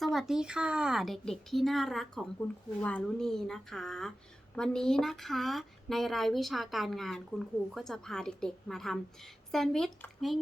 สวัสดีค่ะ เด็กๆที่น่ารักของคุณครูวารุณีนะคะ วันนี้นะคะในรายวิชาการงานคุณครูก็จะพาเด็กๆ มาทำแซนด์วิช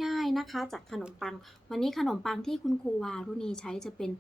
ง่ายๆนะคะ จากขนมปัง วันนี้ขนมปังที่คุณครูวารุณีใช้จะเป็น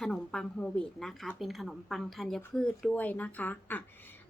ขนมปังโฮลวีตนะคะ เป็นขนมปังธัญพืชด้วยนะคะอะ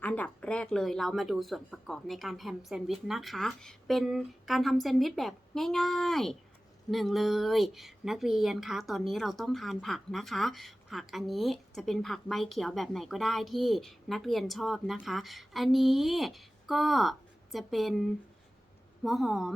อันดับแรกเลยเรามาดูส่วนประกอบในการทำแซนด์วิชนะคะ เป็นการทำแซนด์วิชแบบง่าย ๆ หนึ่งเลย นักเรียนคะตอนนี้เราต้องทานผักนะคะ ผักอันนี้จะเป็นผักใบเขียวแบบไหนก็ได้ที่นักเรียนชอบนะคะ อันนี้ก็จะเป็นหัวหอม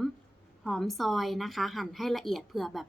หอมซอยนะคะ หั่นให้ละเอียดเผื่อแบบ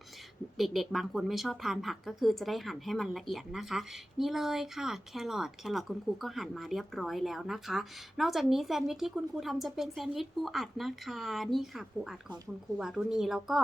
เด็กๆ บางคนไม่ชอบทานผักก็คือจะได้หั่นให้มันละเอียดนะคะ นี่เลยค่ะแครอทแครอทคุณครูก็หั่นมาเรียบร้อยแล้วนะคะ นอกจากนี้แซนด์วิชที่คุณครูทำจะเป็นแซนด์วิชปูอัดนะคะ นี่ค่ะปูอัดของคุณครูวารุณีแล้วก็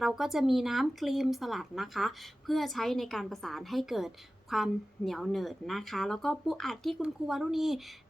เราก็จะมีน้ำครีมสลัดนะคะ เพื่อใช้ในการประสานให้เกิด ความเหนียวเหนิดนะคะ แล้วก็ปูอัดที่คุณครูวารุณี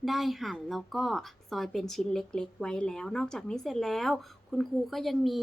ได้หั่นแล้วก็ซอยเป็นชิ้นเล็กๆ ไว้แล้ว นอกจากนี้เสร็จแล้ว คุณครูก็ยังมี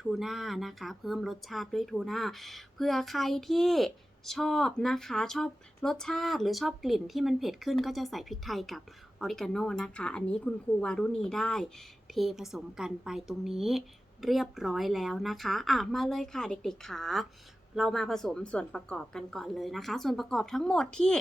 ทูน่านะคะ เพิ่มรสชาติด้วยทูน่าเพื่อใครที่ชอบนะคะชอบรสชาติหรือชอบกลิ่นที่มันเผ็ดขึ้นก็จะใส่พริกไทยกับออริกาโนนะคะ อันนี้คุณครูวารุณีได้ เทผสมกันไปตรงนี้เรียบร้อยแล้วนะคะ อะ มาเลยค่ะเด็กๆขา เรามาผสมส่วนประกอบกันก่อนเลยนะคะ ส่วนประกอบทั้งหมดที่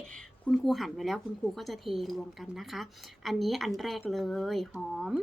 คุณครูหั่นไว้แล้วคุณครูก็จะเทรวมกันนะคะ อันนี้อันแรกเลยหอม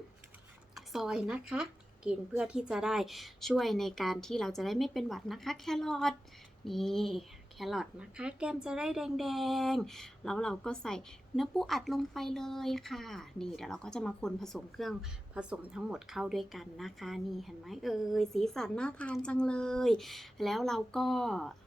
ซอยนะคะ กินเพื่อที่จะได้ช่วยในการที่เราจะได้ไม่เป็นหวัดนะคะ แครอทนี่ แครอทนะคะ แก้มจะได้แดงๆ แล้วเราก็ใส่เนื้อปูอัดลงไปเลยค่ะ นี่เดี๋ยวเราก็จะมาคนผสมเครื่องผสมทั้งหมดเข้าด้วยกันนะคะ นี่เห็นไหมเอ่ยสีสันน่าทานจังเลย แล้วเราก็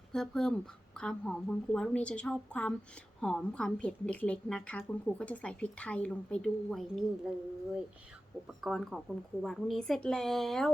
เพื่อเพิ่มความหอมคุณครูว่าลูกนี้จะชอบความหอมความเผ็ดเล็ก ๆ นะคะ คุณครูก็จะใส่พริกไทยลงไปด้วยนี่เลย อุปกรณ์ของคุณครูวารุณีเสร็จแล้ว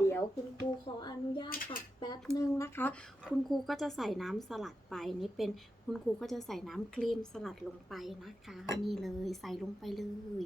เดี๋ยวคุณครูขออนุญาตตักแป๊บหนึ่งนะคะ คุณครูก็จะใส่น้ำสลัดไปนี่เป็นคุณครูก็จะใส่น้ำครีมสลัดลงไปนะคะ นี่เลยใส่ลงไปเลย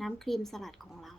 น้ำครีมสลัดของเรา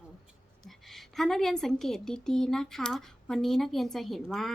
ถ้านักเรียนสังเกตดีๆนะคะ วันนี้นักเรียนจะเห็นว่า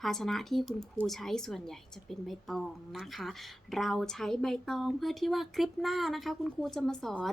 ภาชนะที่คุณครูใช้ส่วนใหญ่จะเป็นใบตองนะคะ เราใช้ใบตองเพื่อที่ว่าคลิปหน้านะคะ คุณครูจะมาสอน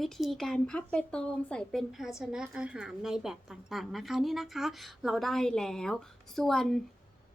วิธีการพับใบตองใส่เป็นภาชนะอาหารในแบบต่างๆนะคะ นี่นะคะ เราได้แล้ว ส่วน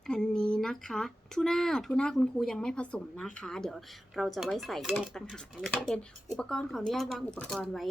อันนี้นะคะทูน่าทูน่าคุณครูยังไม่ผสมนะคะ เดี๋ยวเราจะไว้ใส่แยกต่างหากอันนี้ก็เป็นอุปกรณ์ขออนุญาตวางอุปกรณ์ไว้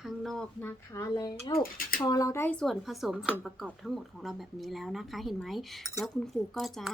ข้างนอกนะคะ แล้วพอเราได้ส่วนผสมส่วนประกอบทั้งหมดของเราแบบนี้แล้วนะคะ เห็นไหมแล้วคุณครูก็จะ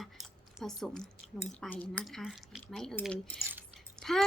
ผสมลงไปนะคะเห็นไหมเอ่ยถ้า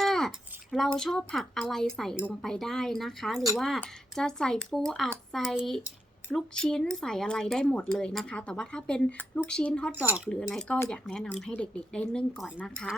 เราชอบผักอะไรใส่ลงไปได้นะคะ หรือว่าจะใส่ปูอัดใส่ ลูกชิ้นใส่อะไรได้หมดเลยนะคะ แต่ว่าถ้าเป็นลูกชิ้นฮอทดอกหรืออะไรก็อยากแนะนำให้เด็กๆได้นึ่งก่อนนะคะ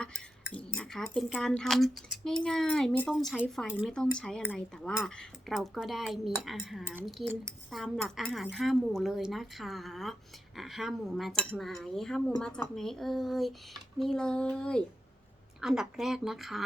นี่นะคะเป็นการทำง่ายๆ ไม่ต้องใช้ไฟไม่ต้องใช้อะไร แต่ว่าเราก็ได้มีอาหารกินตามหลักอาหารห้าหมู่เลยนะคะอะห้าหมู่มาจากไหนห้าหมู่มาจากไหนเอ่ยนี่เลย อันดับแรกนะคะ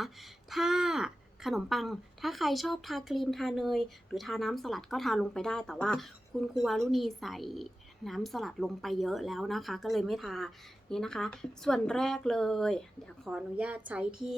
ถ้า ขนมปัง ถ้าใครชอบทาครีมทาเนย หรือทาน้ำสลัดก็ทาลงไปได้ แต่ว่าคุณครูวารุณีใส่น้ำสลัดลงไปเยอะแล้วนะคะ ก็เลยไม่ทานี่นะคะ ส่วนแรกเลย เดี๋ยวขออนุญาตใช้ที่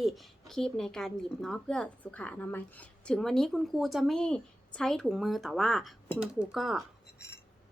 คีบในการหยิบเนาะเพื่อสุขอนามัย ถึงวันนี้คุณครูจะไม่ใช้ถุงมือแต่ว่าคุณครูก็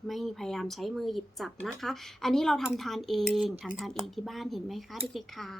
ไม่พยายามใช้มือหยิบจับนะคะ อันนี้เราทำทานเองทำทานเองที่บ้านเห็นไหมคะเด็กๆคะ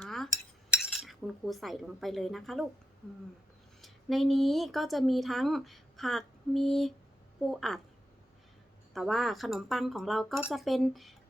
อะคุณครูใส่ลงไปเลยนะคะลูกอืม ในนี้ก็จะมีทั้งผักมีปูอัด แต่ว่าขนมปังของเราก็จะเป็น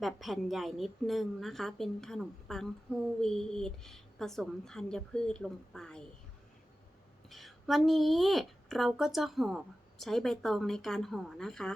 แบบแผ่นใหญ่นิดนึงนะคะ เป็นขนมปังโฮลวีตผสมธัญพืชลงไป วันนี้เราก็จะห่อใช้ใบตองในการห่อนะคะ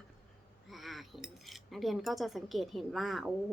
นักเรียนก็จะสังเกตเห็นว่า โอ้โห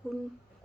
คุณ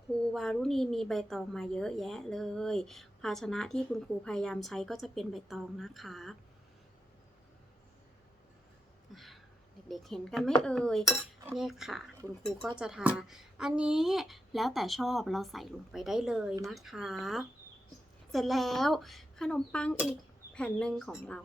ครูวารุณีมีใบตองมาเยอะแยะเลย ภาชนะที่คุณครูพยายามใช้ก็จะเป็นใบตองนะคะ เด็กๆเห็นกันไหมเอ่ยเนี่ยค่ะ คุณครูก็จะทา อันนี้แล้วแต่ชอบเราใส่ลงไปได้เลยนะคะ เสร็จแล้วขนมปังอีกแผ่นหนึ่งของเรา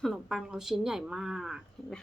ขนมปังเราชิ้นใหญ่มากเห็นไหม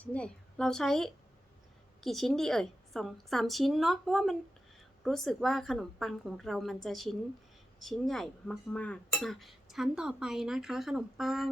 ชิ้นใหญ่ เราใช้กี่ชิ้นดีเอ่ยสองสามชิ้นเนาะเพราะว่ามัน รู้สึกว่าขนมปังของเรามันจะชิ้นชิ้นใหญ่มากๆอะชั้นต่อไปนะคะขนมปัง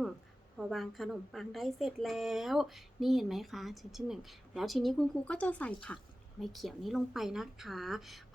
พอวางขนมปังได้เสร็จแล้ว นี่เห็นไหมคะชิ้นที่หนึ่งแล้วทีนี้คุณครูก็จะใส่ผักใบเขียวนี้ลงไปนะคะ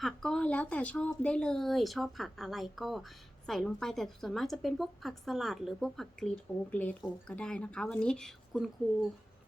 ผักก็แล้วแต่ชอบได้เลย ชอบผักอะไรก็ใส่ลงไปแต่ส่วนมากจะเป็นพวกผักสลัด หรือพวกผักกรีดโอ๊กเลดโอ๊กก็ได้นะคะ วันนี้คุณครู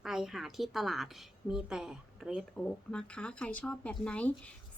ไปหาที่ตลาดมีแต่เรดโอ๊กนะคะ ใครชอบแบบไหน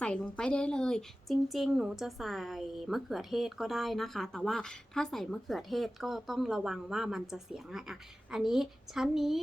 ใส่ลงไปได้เลย จริง ๆ หนูจะใส่มะเขือเทศก็ได้นะคะ แต่ว่าถ้าใส่มะเขือเทศก็ต้องระวังว่ามันจะเสียง่ายอะ อันนี้ชั้นนี้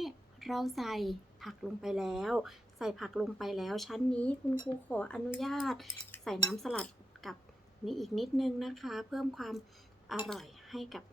เราใส่ผักลงไปแล้ว ใส่ผักลงไปแล้ว ชั้นนี้คุณครูขออนุญาต ใส่น้ำสลัดกับนี่อีกนิดนึงนะคะ เพิ่มความอร่อยให้กับ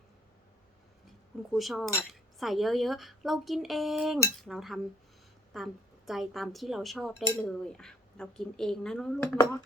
คุณครูชอบ ใส่เยอะๆ เรากินเอง เราทำตามใจตามที่เราชอบได้เลยอะ เรากินเองนะน้องลูกเนาะ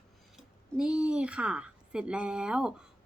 นี่ค่ะ เสร็จแล้ว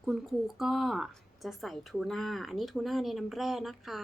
คุณครูก็จะใส่ทูน่า อันนี้ทูน่าในน้ำแร่นะคะ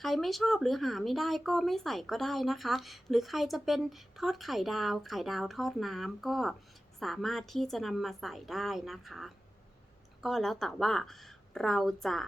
ใครไม่ชอบหรือหาไม่ได้ก็ไม่ใส่ก็ได้นะคะ หรือใครจะเป็นทอดไข่ดาว ไข่ดาวทอดน้ำก็สามารถที่จะนำมาใส่ได้นะคะ ก็แล้วแต่ว่าเราจะ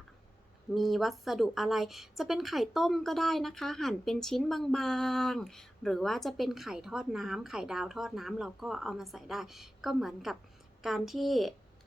มีวัสดุอะไร จะเป็นไข่ต้มก็ได้นะคะ หั่นเป็นชิ้นบางๆ หรือว่าจะเป็นไข่ทอดน้ำไข่ดาวทอดน้ำเราก็เอามาใส่ได้ ก็เหมือนกับการที่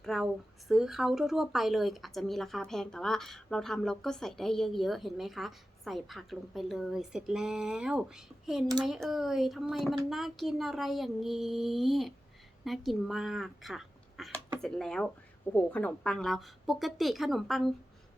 เราซื้อเขาทั่ว ๆ ไปเลย อาจจะมีราคาแพงแต่ว่าเราทำเราก็ใส่ได้เยอะๆ เห็นไหมคะ ใส่ผักลงไปเลย เสร็จแล้ว เห็นไหมเอ่ยทำไมมันน่ากินอะไรอย่างนี้ น่ากินมากค่ะ อะ เสร็จแล้ว โอ้โห ขนมปังเรา ปกติขนมปัง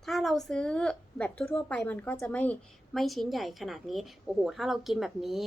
ถ้าเราซื้อแบบทั่วๆไปมันก็จะไม่ไม่ชิ้นใหญ่ขนาดนี้ โอ้โห ถ้าเรากินแบบนี้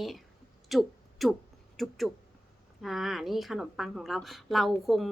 จุกจุกจุกจุกอ่า นี่ขนมปังของเรา เราคง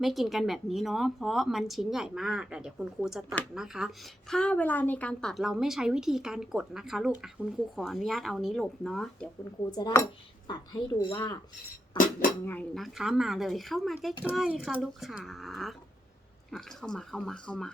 ไม่กินกันแบบนี้เนาะ เพราะมันชิ้นใหญ่มากเดี๋ยวคุณครูจะตัดนะคะ ถ้าเวลาในการตัดเราไม่ใช้วิธีการกดนะคะ ลูก อะคุณครูขออนุญาตเอานี้หลบเนาะ เดี๋ยวคุณครูจะได้ตัดให้ดูว่าตัดยังไงนะคะ มาเลยเข้ามาใกล้ๆค่ะลูกขาเข้ามาเข้ามาเข้ามา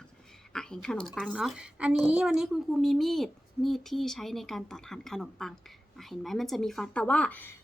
อะเห็นขนมปังเนาะ อันนี้วันนี้คุณครูมีมีด มีดที่ใช้ในการตัดหั่นขนมปังเห็นไหมมันจะมีฟันแต่ว่า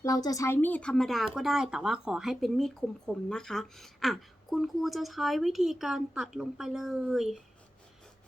เราจะใช้มีดธรรมดาก็ได้ แต่ว่าขอให้เป็นมีดคมๆนะคะอะคุณครูจะใช้วิธีการตัดลงไปเลย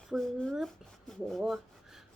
ฟืบโอ้โห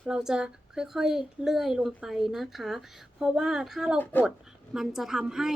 เราจะค่อยๆเลื่อยลงไปนะคะ เพราะว่าถ้าเรากดมันจะทำให้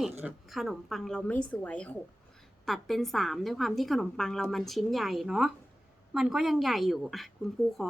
ขนมปังเราไม่สวยโหตัดเป็นสามด้วยความที่ขนมปังเรามันชิ้นใหญ่เนาะ มันก็ยังใหญ่อยู่อะคุณครูขอ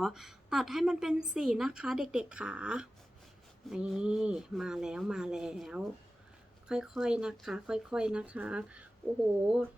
ตัดให้มันเป็นสี่นะคะ เด็กๆขานี่มาแล้วมาแล้ว ค่อยๆนะคะ ค่อยๆนะคะ โอ้โห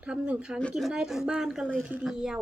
ทำหนึ่งครั้งกินได้ทั้งบ้านกันเลยทีเดียว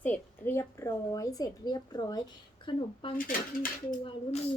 เสร็จเรียบร้อย เสร็จเรียบร้อย ขนมปังของคุณครูวารุณี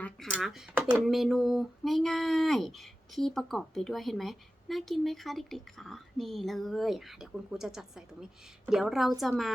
นะคะ เป็นเมนูง่าย ๆ ที่ประกอบไปด้วยเห็นไหม น่ากินไหมคะเด็กๆคะนี่เลย เดี๋ยวคุณครูจะจัดใส่ตรงนี้ เดี๋ยวเราจะมา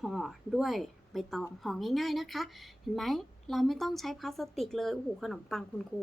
ห่อด้วยใบตองห่อง่าย ๆนะคะ เห็นไหมเราไม่ต้องใช้พลาสติกเลยโอ้โหขนมปังคุณครู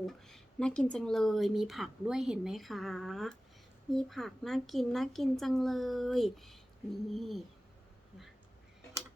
น่ากินจังเลย มีผักด้วยเห็นไหมคะ มีผักน่ากินน่ากินจังเลยนี่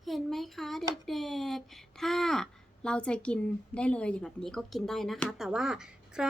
เห็นไหมคะเด็กๆ ถ้าเราจะกินได้เลยแบบนี้ก็กินได้นะคะ แต่ว่าใคร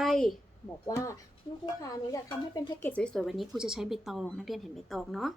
บอกว่าคุณครูคะหนูอยากทำให้เป็นแพ็กเกจสวยๆวันนี้ครูจะใช้ใบตองนักเรียนเห็นใบตองเนาะ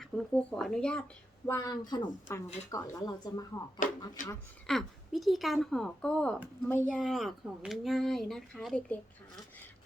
ะคุณครูขออนุญาตวางขนมปังไว้ก่อนแล้วเราจะมาห่อกันนะคะอะวิธีการห่อก็ไม่ยากห่อง่ายๆนะคะ เด็กๆค่ะ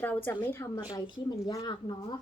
เราจะไม่ทำอะไรที่มันยากเนาะ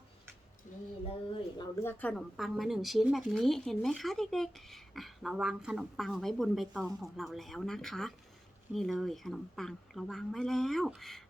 นี่เลยเราเลือกขนมปังมาหนึ่งชิ้นแบบนี้เห็นไหมคะเด็กๆอะเราวางขนมปังไว้บนใบตองของเราแล้วนะคะ นี่เลยขนมปังเราวางไว้แล้ว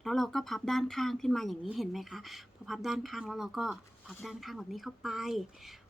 แล้วเราก็พับด้านข้างขึ้นมาอย่างนี้เห็นไหมคะ พอพับด้านข้างแล้วเราก็พับด้านข้างแบบนี้เข้าไป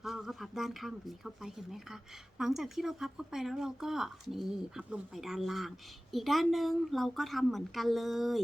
แล้วเราก็พับด้านข้างแบบนี้เข้าไปเห็นไหมคะ หลังจากที่เราพับเข้าไปแล้วเราก็นี่พับลงไปด้านล่าง อีกด้านหนึ่งเราก็ทำเหมือนกันเลย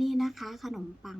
นี่นะคะขนมปัง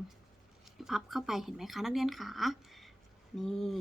พับเข้าไปเห็นไหมคะ นักเรียนขานี่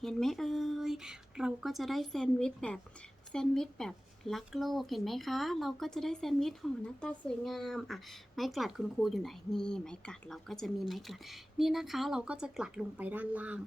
เห็นไหมเอ่ยเราก็จะได้แซนด์วิชแบบแซนด์วิชแบบ รักโลกเห็นไหมคะ เราก็จะได้แซนด์วิชห่อหน้าตาสวยงามอะไม้กลัดคุณครูอยู่ไหนนี่ไม้กลัดเราก็จะมีไม้กลัด นี่นะคะ เราก็จะกลัดลงไปด้านล่าง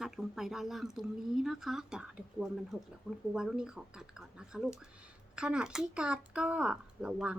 กัดลงไปด้านล่างตรงนี้นะคะแต่เดี๋ยวกลัวมันหกเดี๋ยวคุณครูวารุณีขอกัดก่อนนะคะลูกขณะที่กัดก็ระวัง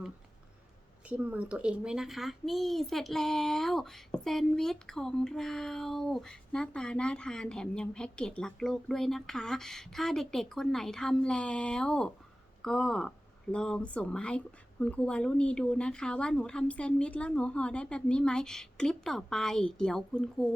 ทิ่มมือตัวเองไว้นะคะ นี่เสร็จแล้วแซนด์วิชของเรา หน้าตาน่าทานแถมยังแพ็กเกจรักโลกด้วยนะคะ ถ้าเด็กๆคนไหนทำแล้ว ก็ลองส่งมาให้คุณครูวารุณีดูนะคะ ว่าหนูทำแซนด์วิชแล้วหนูห่อได้แบบนี้ไหม คลิปต่อไป เดี๋ยวคุณครู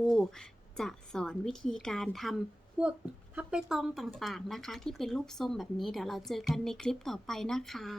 จะสอนวิธีการทำพวกพับไปตองต่างๆนะคะ ที่เป็นรูปทรงแบบนี้เดี๋ยวเราเจอกันในคลิปต่อไปนะคะ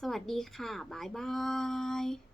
สวัสดีค่ะ บ๊ายบาย